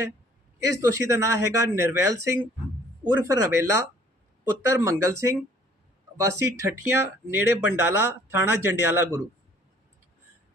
ਹੈ। ਇਸ ਦੋਸ਼ੀ ਦਾ ਨਾਮ ਹੈਗਾ ਨਿਰਵੈਲ ਸਿੰਘ, ਉਰਫ ਰਵੇਲਾ, ਪੁੱਤਰ ਮੰਗਲ ਸਿੰਘ, ਵਾਸੀ ਠੱਠੀਆਂ, ਨੇੜੇ ਬੰਡਾਲਾ, ਥਾਣਾ ਜੰਡਿਆਲਾ ਗੁਰੂ।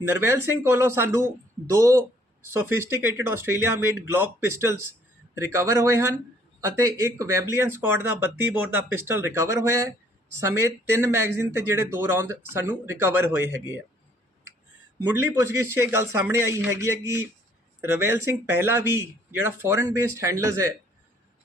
ਨਿਰਵੈਲ ਸਿੰਘ ਕੋਲੋਂ ਸਾਨੂੰ ਦੋ sophisticated Australia made Glock pistols recover ਹੋਏ ਹਨ ਅਤੇ ਇੱਕ ਵੈਬਲੀਅਨ ਸਕਾਡ ਦਾ 32 ਬੋਰ ਦਾ ਪਿਸਟਲ ਰਿਕਵਰ ਹੋਇਆ ਹੈ। ਸਮੇਤ ਤਿੰਨ ਮੈਗਜ਼ੀਨ ਤੇ ਜਿਹੜੇ ਦੋ ਰੌਂਦ ਸਾਨੂੰ ਰਿਕਵਰ ਹੋਏ ਹੈਗੇ ਆ। ਮੁੱਢਲੀ ਪੁੱਛਗਿੱਛ 'ਚ ਇਹ ਗੱਲ ਸਾਹਮਣੇ ਆਈ ਹੈਗੀ ਹੈ ਕਿ ਰਵੇਲ ਸਿੰਘ ਪਹਿਲਾ ਵੀ ਜਿਹੜਾ ਫੋਰਨ ਬੇਸਡ ਹੈਂਡਲਰਸ ਹੈ,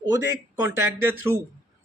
ਉਹਦੇ ਕੰਟੈਕਟ ਦੇ ਥਰੂ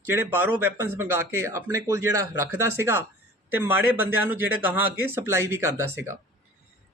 ਜਿਹੜੇ ਬਾਹਰੋਂ ਵੈਪਨਸ ਮੰਗਾ ਕੇ ਆਪਣੇ ਕੋਲ ਜਿਹੜਾ ਰੱਖਦਾ ਸੀਗਾ ਤੇ ਮਾੜੇ ਬੰਦਿਆਂ ਨੂੰ ਜਿਹੜੇ ਗਾਹਾਂ ਅੱਗੇ ਸਪਲਾਈ ਵੀ ਕਰਦਾ ਸੀਗਾ।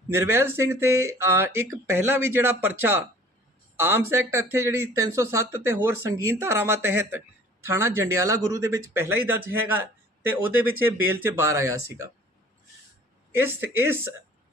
ਨਿਰਵੈਲ ਸਿੰਘ ਤੇ ਇੱਕ ਪਹਿਲਾ ਵੀ ਜਿਹੜਾ ਪਰਚਾ ਆਰਮਸ ਐਕਟ ਇੱਥੇ ਜਿਹੜੀ 307 ਤੇ ਹੋਰ ਸੰਗੀਨ ਧਾਰਾਵਾਂ ਤਹਿਤ ਥਾਣਾ ਜੰਡਿਆਲਾ ਗੁਰੂ ਦੇ ਵਿੱਚ ਪਹਿਲਾ ਹੀ ਦਰਜ ਹੈਗਾ ਤੇ ਉਹਦੇ ਵਿੱਚ ਇਹ ਬੇਲ 'ਚ ਬਾਹਰ ਆਇਆ ਸੀਗਾ। ਇਸ ਇਸ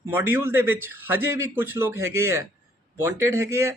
ਮੋਡਿਊਲ ਦੇ ਵਿੱਚ ਹਜੇ ਵੀ ਕੁਝ ਲੋਕ ਹੈਗੇ ਆ ਵਾਂਟਡ ਹੈਗੇ ਆ।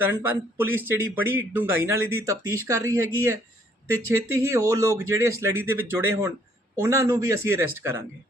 ਤਰਨਪਨ ਪੁਲਿਸ ਜਿਹੜੀ ਬੜੀ ਡੂੰਘਾਈ ਨਾਲ ਇਹਦੀ ਤਫਤੀਸ਼ ਕਰ ਰਹੀ ਹੈਗੀ ਹੈ ਤੇ ਛੇਤੀ ਹੀ ਉਹ ਲੋਕ ਜਿਹੜੇ ਇਸ ਲੜੀ ਦੇ ਵਿੱਚ ਜੁੜੇ ਹੋਣ, ਉਹਨਾਂ ਨੂੰ ਵੀ ਅਸੀਂ ਅਰੈਸਟ ਕਰਾਂਗੇ।